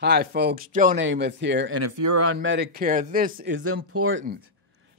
Hi, folks. Joe Namath here, and if you're on Medicare, this is important.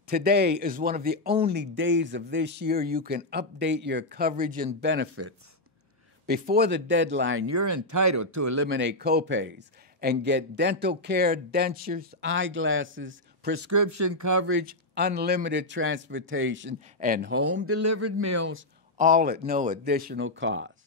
Today is one of the only days of this year you can update your coverage and benefits. Before the deadline, you're entitled to eliminate copays and get dental care, dentures, eyeglasses, prescription coverage, unlimited transportation, and home delivered meals, all at no additional cost.